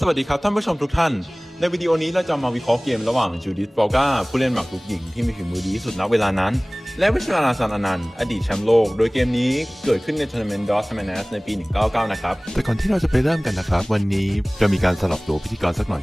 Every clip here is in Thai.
สวัสดีครับ ท่านผู้ชมทุกท่าน ในวิดีโอนี้เราจะมาวิเคราะห์เกมระหว่างจูดิธบอลกาผู้เล่นหมากรุกหญิงที่มีฝีมือดีที่สุดณเวลานั้น และวิชานาซันอนันต์อดีตแชมป์โลก โดยเกมนี้เกิดขึ้นในทัวร์นาเมนต์ดอสแมนสในปี 199 นะครับ แต่ก่อนที่เราจะไปเริ่มกันนะครับ วันนี้เรามีการสลับตัวพิธีกรสักหน่อย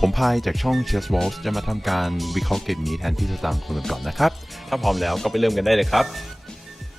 ผมพายจากช่อง Chess Walls จะมาทำการวิเคราะห์เกมนี้แทนที่จะตามคนก่อนนะครับ ถ้าพร้อมแล้วก็ไปเริ่มกันได้เลยครับ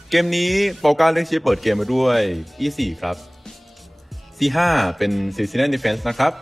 เกมนี้บอลกาเลือกที่เปิดเกมมาด้วย E4 ครับ C5 เป็น Sicilian Defense นะครับ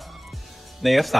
ใน F3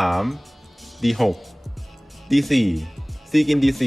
D6 D4 C กิน D4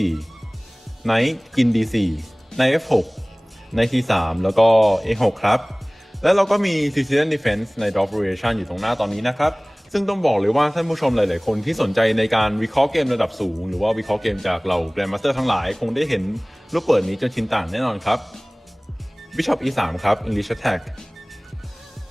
Knight กิน D4 ใน F6 ใน C3 แล้วก็ A6 ครับ แล้วเราก็มี Sicilian Defense ใน Drop Variation อยู่ตรงหน้าตอนนี้นะครับ ซึ่งต้องบอกเลยว่าท่านผู้ชมหลาย ๆ คนที่สนใจในการวิเคราะห์เกมระดับสูง หรือว่าวิเคราะห์เกมจากเหล่า Grandmaster ทั้งหลาย คงได้เห็นรูปเปิดนี้จนชินตานแน่นอนครับ Bishop E3 ครับ English Attack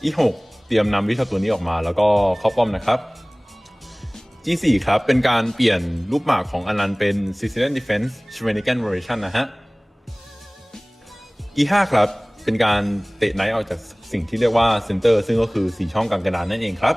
E6 เตรียมนำ Bishop ตัวนี้ออกมา แล้วก็เข้าป้อมนะครับ G4 ครับ เป็นการเปลี่ยนรูปหมากของอนันต์เป็น Sicilian Defense s c h w e n i g a n Variation นะฮะ E5 ครับ เป็นการเตะไนท์ออกจากสิ่งที่เรียกว่าเซนเตอร์ซึ่งก็คือ4ช่องกลางกระดานนั่นเองครับ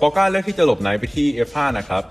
ปอก้าเลือกที่จะหลบไนท์ไปที่ F5 นะครับ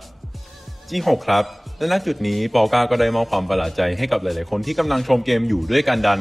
G6 ครับ และณจุดนี้ปอก้าก็ได้มอบความประหลาดใจให้กับหลาย ๆ คนที่กำลังชมเกมอยู่ด้วยการดัน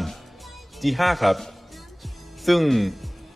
G5 ครับ ซึ่ง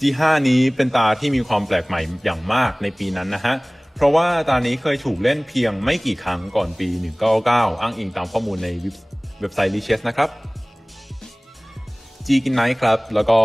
G5 นี้เป็นตาที่มีความแปลกใหม่อย่างมากในปีนั้นนะฮะ เพราะว่าตานี้เคยถูกเล่นเพียงไม่กี่ครั้งก่อนปี 199อ้างอิงตามข้อมูลในเว็บไซต์ Lichess นะครับ G กินไนท์ครับ แล้วก็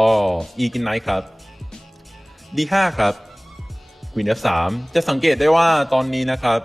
E กินไนท์ครับ D5 ครับ Queen F3 จะสังเกตได้ว่าตอนนี้นะครับ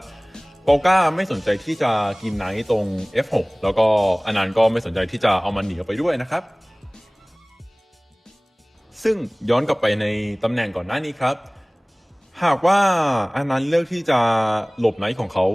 โปก้าไม่สนใจที่จะกินไนท์ตรง F6 แล้วก็อนันต์ก็ไม่สนใจที่จะเอามันหนีออกไปด้วยนะครับ ซึ่งย้อนกลับไปในตำแหน่งก่อนหน้านี้ครับ หากว่าอนันต์เลือกที่จะหลบไนท์ของเขา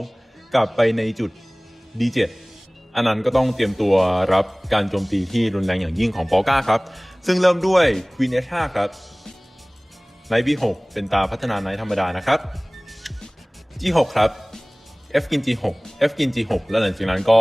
กลับไปในจุด D7 อนันต์ก็ต้องเตรียมตัวรับการโจมตีที่รุนแรงอย่างยิ่งของปอก้าครับ ซึ่งเริ่มด้วย Queen H5 ครับไนท์ B6 เป็นตาพัฒนาไนท์ธรรมดานะครับ G6 ครับ F กิน G6 F กิน G6 แล้วหลังจากนั้นก็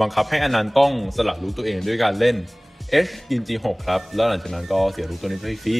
บังคับให้อนันต์ต้องสละลูกตัวเองด้วยการเล่น H กิน G6 ครับ แล้วหลังจากนั้นก็เสียลูกตัวนี้ไปฟรี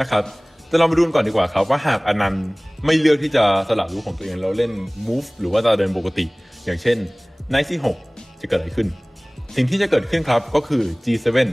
นะครับแต่เรามาดูกันก่อนดีกว่าครับว่าหากอนันต์ไม่เลือกที่จะสละลูกของตัวเองแล้วเล่น move หรือว่าตาเดินปกติ อย่างเช่น Knight C6 จะเกิดอะไรขึ้น สิ่งที่จะเกิดขึ้นครับก็คือ G7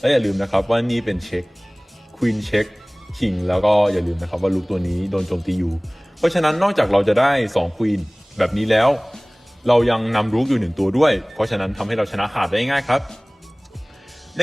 และอย่าลืมนะครับว่านี่เป็นเช็ค Queen เช็ค King แล้วก็อย่าลืมนะครับว่าลูกตัวนี้โดนโจมตีอยู่ เพราะฉะนั้นนอกจากเราจะได้ 2 Queen แบบนี้แล้ว เรายังนำลูกอยู่หนึ่งตัวด้วย เพราะฉะนั้นทำให้เราชนะขาดได้ง่ายครับ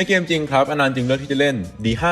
ในเกมจริงครับอนันต์จึงเลือกที่จะเล่น D5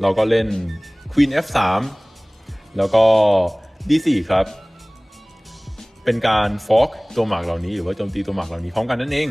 เราก็เล่น Queen F3 แล้วก็ D4 ครับ เป็นการฟอกตัวหมากเหล่านี้หรือว่าโจมตีตัวหมากเหล่านี้พร้อมกันนั่นเอง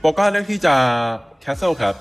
โปก้าเลือกที่จะ Castle ครับ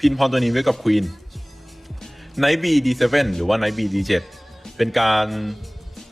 พินพรตัวนี้ไว้กับ Queen Knight B D7 หรือว่า Knight B D7 เป็นการ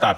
ตัด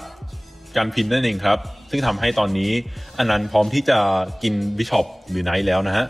การพินนั่นเองครับ ซึ่งทำให้ตอนนี้อนันต์พร้อมที่จะกิน Bishop หรือ Knight แล้วนะฮะ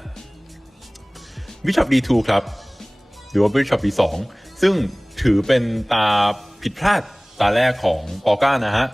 Bishop D2 ครับ หรือว่า Bishop D2 ซึ่งถือเป็นตาผิดพลาดตาแรกของปอก้านะฮะ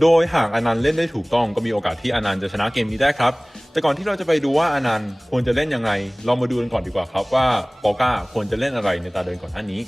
โดยหากอนันต์เล่นได้ถูกต้องก็มีโอกาสที่อนันต์จะชนะเกมนี้ได้ครับ แต่ก่อนที่เราจะไปดูว่าอนันต์ควรจะเล่นยังไง เรามาดูกันก่อนดีกว่าครับว่าปอก้าควรจะเล่นอะไรในตาเดินก่อนหน้านี้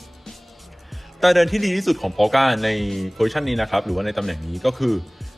ตาเดินที่ดีที่สุดของปอก้าในโพซิชันนี้นะครับหรือว่าในตำแหน่งนี้ก็คือ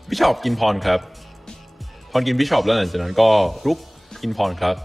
บิชอปกินพรครับพรกินบิชอปแล้วหลังจากนั้นก็รุกกินพรครับ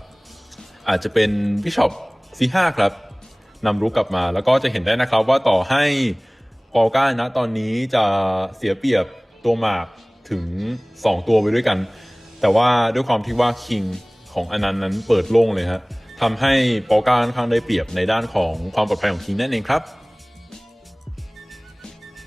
อาจจะเป็นบิชอป C5 ครับนำรุกกลับมาแล้วก็จะเห็นได้นะครับว่าต่อให้ปอก้านะตอนนี้จะเสียเปรียบตัวหมากถึง 2 ตัวไปด้วยกัน แต่ว่าด้วยความที่ว่าคิงของอนันต์นั้นเปิดโล่งเลยฮะทำให้ปอก้าค่อนข้างได้เปรียบในด้านของความปลอดภัยของคิงนั่นเองครับ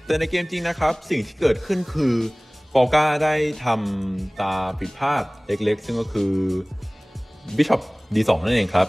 แต่ในเกมจริงนะครับ สิ่งที่เกิดขึ้นคือปอก้าได้ทำตาผิดพลาดเล็กๆ ซึ่งก็คือ Bishop D2 นั่นเองครับ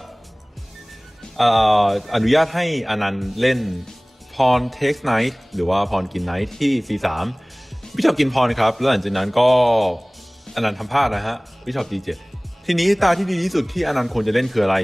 อ่ออนุญาตให้อนันต์เล่นพร Takes Knight หรือว่าพรกิน Knight ที่ C3 Bishop กินพรครับ แล้วหลังจากนั้นก็อนันต์ทำพลาดนะฮะ Bishop D7 ทีนี้ตาที่ดีที่สุดที่อนันต์ควรจะเล่นคืออะไร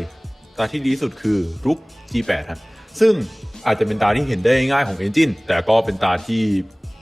ตาที่ดีที่สุดคือรุก G8 ฮะซึ่งอาจจะเป็นตาที่เห็นได้ง่ายของ Engine แต่ก็เป็นตาที่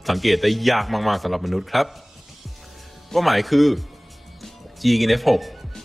สังเกตได้ยากมาก ๆสำหรับมนุษย์ครับก็หมายคือ G กิน F6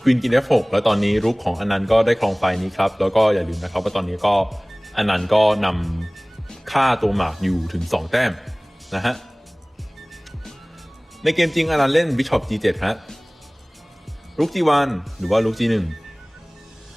Queen กิน F6 แล้วตอนนี้รุกของอนันต์ก็ได้ครองไฟนี้ครับ แล้วก็อย่าลืมนะครับว่าตอนนี้ก็อนันต์ก็นำค่าตัวหมากอยู่ถึง 2 แต้มนะฮะ ในเกมจริงอนันต์เล่น Bishop G7 ฮะลุก G1 หรือว่าลุก G1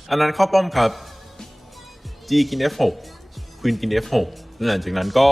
อนันต์เข้าป้อมครับ G กิน F6 Queen กิน F6 หลังจากนั้นก็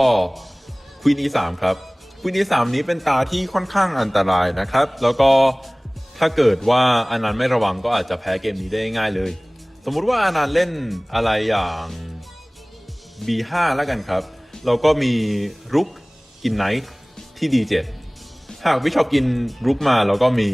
Queen E3 ครับ Queen E3 นี้เป็นตาที่ค่อนข้างอันตรายนะครับ แล้วก็ ถ้าเกิดว่าอนันต์ไม่ระวังก็อาจจะแพ้เกมนี้ได้ง่ายเลย สมมุติว่าอนันต์เล่นอะไรอย่าง B5 แล้วกันครับ เราก็มีรุกกินไนท์ที่ D7 หากบิชอปกินรุกมาเราก็มี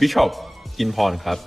บิชอปกินพรครับ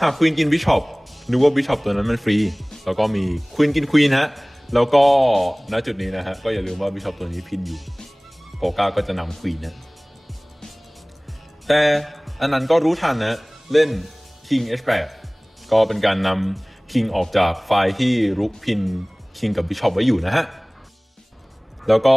หากควีนกินบิชอปนึกว่าบิชอปตัวนั้นมันฟรี แล้วก็มีควีนกินควีนฮะ แล้วก็ณจุดนี้นะฮะก็อย่าลืมว่าบิชอปตัวนี้พินอยู่โปก้าก็จะนำควีนนะแต่ อันนั้นก็รู้ทันนะเล่น King H8 ก็เป็นการนำ King ออกจากไฟล์ที่รุกพิน King กับ Bishop ไว้อยู่นะฮะ แล้วก็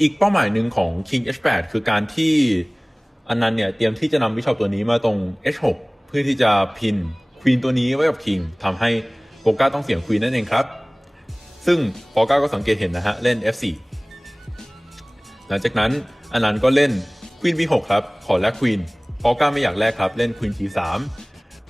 อีกเป้าหมายหนึ่งของ King H8 คือการที่อันนั้นเนี่ยเตรียมที่จะนำ Bishop ตัวนี้มาตรง H6 เพื่อที่จะพิน Queen ตัวนี้ไว้กับ King ทำให้โปก้าต้องเสียง Queen นั่นเองครับ ซึ่งโปก้าก็สังเกตเห็นนะฮะเล่น F4 หลังจากนั้นอันนั้นก็เล่น Queen B6 ครับ ขอแลก Queen โปก้าไม่อยากแลกครับ เล่น Queen G3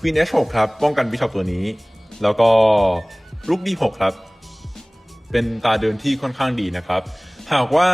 Queen H6 ครับ ป้องกัน Bishop ตัวนี้ แล้วก็รุก D6 ครับ เป็นตาเดินที่ค่อนข้างดีนะครับ หากว่า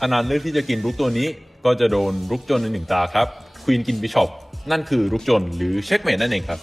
อนันต์เลือกที่จะกินรุกตัวนี้ ก็จะโดนรุกจนในหนึ่งตาครับ ควีนกินบิชอปนั่นคือรุกจนหรือเช็คเมทนั่นเองครับ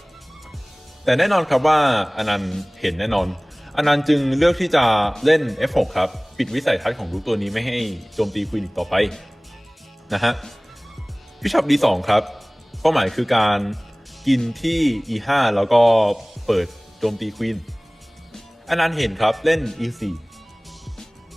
แต่แน่นอนครับว่าอนันต์เห็นแน่นอนอนันต์จึงเลือกที่จะเล่น F6 ครับ ปิดวิสัยทัศน์ของรุกตัวนี้ไม่ให้โจมตีควีนอีกต่อไป นะฮะบิชอป D2 ครับเป้าหมายคือการกินที่ E5 แล้วก็เปิดโจมตีควีนอันนันเห็นครับเล่น E4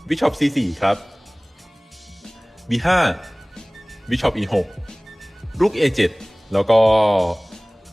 Bishop C4 ครับ B5 Bishop E6 รุก A7 แล้วก็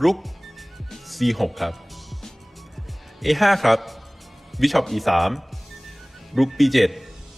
รุก C6 ครับ A5 ครับ Bishop E3 รุก B7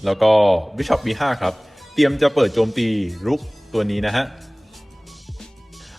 แล้วก็ Bishop B5 ครับ รียมจะเปิดโจมตีรุกตัวนี้นะฮะ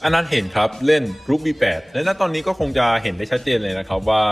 อันนั้นเห็นครับเล่นรุก B8 และณตอนนี้ก็คงจะเห็นได้ชัดเจนเลยนะครับว่า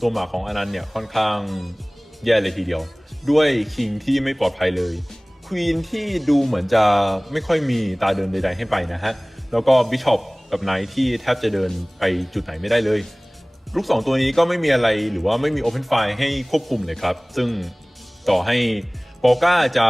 ตัวหมาของอนันต์เนี่ยค่อนข้างแย่เลยทีเดียว ด้วยคิงที่ไม่ปลอดภัยเลยควีนที่ดูเหมือนจะไม่ค่อยมีตาเดินใดๆให้ไปนะฮะแล้วก็บิชอปกับไนท์ที่แทบจะเดินไปจุดไหนไม่ได้เลยลูกสองตัวนี้ก็ไม่มีอะไรหรือว่าไม่มี Open File ให้ควบคุมเลยครับ ซึ่งต่อให้โปก้าจะ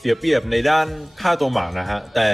เสียเปรียบในด้านค่าตัวหมากนะฮะ แต่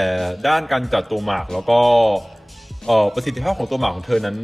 ด้านการจัดตัวหมากแล้วก็ประสิทธิภาพของตัวหมากของเธอนั้น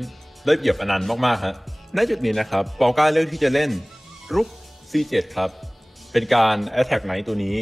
ได้เปรียบอนันต์มากๆฮะในจุดนี้นะครับโปก้าเลือกที่จะเล่นรุก C7 ครับ เป็นการ Attack Knight ตัวนี้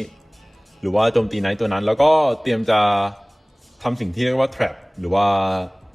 หรือว่าโจมตีไนท์ตัวนั้น แล้วก็เตรียมจะทำสิ่งที่เรียกว่า trap หรือว่า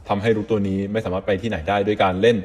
ทำให้รูกตัวนี้ไม่สามารถไปที่ไหนได้ด้วยการเล่น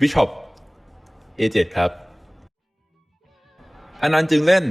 Bishop A7 ครับอันนั้นจึงเล่น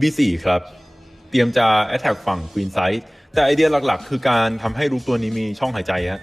B4 ครับ เตรียมจะ attack ฝั่ง Queen Side แต่ไอเดียหลักๆ คือการทำให้รูกตัวนี้มีช่องหายใจฮะ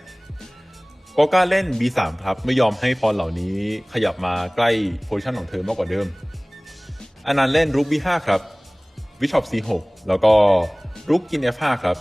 ก็กล้าเล่น B3 ครับ ไม่ยอมให้พรเหล่านี้ขยับมาใกล้โพซิชันของเธอมากกว่าเดิมอันนั้นเล่นรุก B5 ครับ Bishop C6 แล้วก็รุกกิน F5 ครับ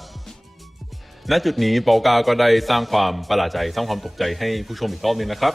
ณจุดนี้เปากาก็ได้สร้างความประหลาดใจสร้างความตกใจให้ผู้ชมอีกรอบนึงนะครับ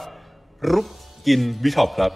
รุกกิน Bishop ครับ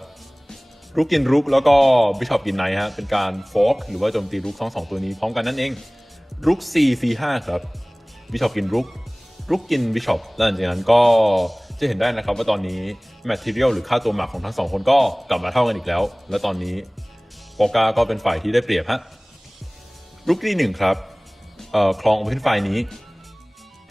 รุกกินรุกแล้วก็ Bishop กินไนท์ฮะ เป็นการฟอกหรือว่าโจมตีรุกทั้งสองตัวนี้พร้อมกันนั่นเอง รุก C C5 ครับ Bishop กินรุก รุกกิน Bishop แล้วหลังจากนั้นก็จะเห็นได้นะครับว่าตอนนี้ Material หรือค่าตัวหมากของทั้งสองคนก็กลับมาเท่ากันอีกแล้ว และตอนนี้โปกาก็เป็นฝ่ายที่ได้เปรียบฮะรุกที่หนึ่งครับเอ่อคลอง Open File นี้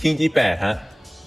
King G8 ฮะ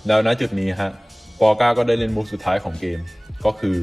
แล้วณจุดนี้ฮะปอก้าก็ได้เล่นมูฟสุดท้ายของเกม ก็คือ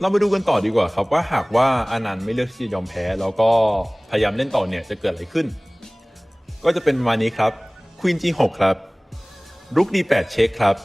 เรามาดูกันต่อดีกว่าครับว่าหากว่าอานันต์ไม่เลือกที่จะยอมแพ้ แล้วก็พยายามเล่นต่อเนี่ยจะเกิดอะไรขึ้น ก็จะเป็นประมาณนี้ครับ Queen G6 ครับรุก D8 เช็คครับ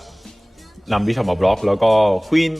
นำบิชอปมาบล็อก แล้วก็ Queen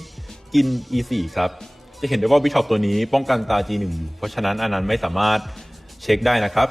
กิน E4 ครับ จะเห็นได้ว่าบิชอปตัวนี้ป้องกันตา G1 อยู่ เพราะฉะนั้นอานันต์ไม่สามารถเช็คได้นะครับ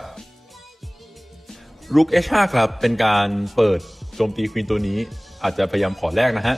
รุก H5 ครับ เป็นการเปิดโจมตีควีนตัวนี้ อาจจะพยายามขอแลกนะฮะ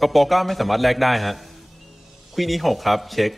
กระปอก้าไม่สามารถแลกได้ฮะ ควีน E6 ครับ เช็ค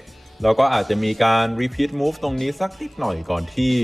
แล้วก็อาจจะมีการ repeat move ตรงนี้สักนิดหน่อยก่อนที่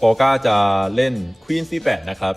ปอก้าจะเล่นควีน C8 นะครับ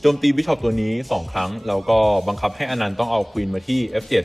โจมตีบิชอปตัวนี้ 2 ครั้ง แล้วก็บังคับให้อนันต์ต้องเอาควีนมาที่ F7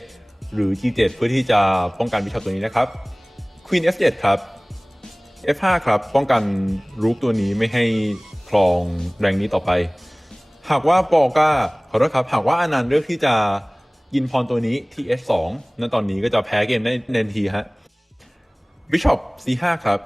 หรือ G7 เพื่อที่จะป้องกันบิชอปตัวนี้นะครับ Queen F7 ครับ F5 ครับป้องกันรูปตัวนี้ไม่ให้ครองแรงนี้ต่อไป หากว่าปอก้าขอโทษครับ หากว่าอนันต์เลือกที่จะ ยินพรตัวนี้ที่ H2 นั้นตอนนี้ก็จะแพ้เกมได้ในทันทีฮะ Bishop C5 ครับ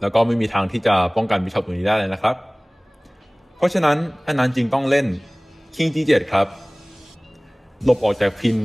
แล้วก็ไม่มีทางที่จะป้องกัน Bishop ตัวนี้ได้เลยนะครับ เพราะฉะนั้นอนันต์จึงต้องเล่น King G7 ครับ หลบออกจากพิน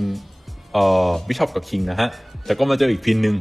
เอ่อ Bishop กับ King นะฮะ แต่ก็มาเจออีกพินหนึ่ง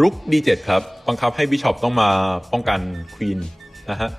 รุก D7 ครับ บังคับให้ Bishop ต้องมาป้องกัน Queen นะฮะ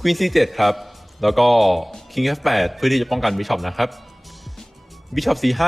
Queen C7 ครับ แล้วก็ King F8 เพื่อที่จะป้องกัน Bishop นะครับ Bishop C5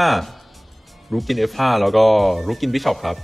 รุกกิน F5 แล้วก็รุกกิน Bishop ครับ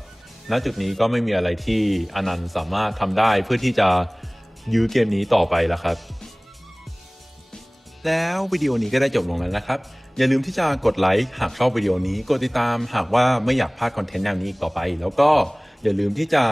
ณ จุดนี้ก็ไม่มีอะไรที่อนันต์สามารถทำได้เพื่อที่จะยื้อเกมนี้ต่อไปแล้วครับ แล้ววิดีโอนี้ก็ได้จบลงแล้วนะครับ อย่าลืมที่จะกดไลค์หากชอบวิดีโอนี้ กดติดตามหากว่าไม่อยากพลาดคอนเทนต์แนวนี้อีกต่อไป แล้วก็อย่าลืมที่จะ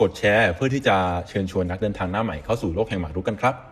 กดแชร์ เพื่อที่จะเชิญชวนนักเดินทางหน้าใหม่เข้าสู่โลกแห่งหมากรุกกันครับ